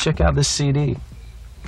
Check out this CD.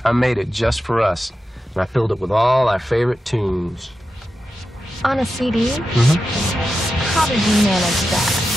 I made it just for us, and I filled it with all our favorite tunes. On a CD? Mm-hmm. How did you manage that?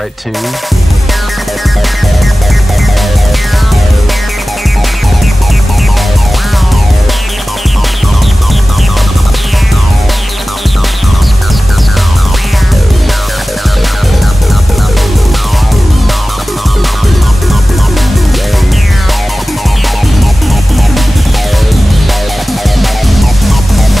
Right tune?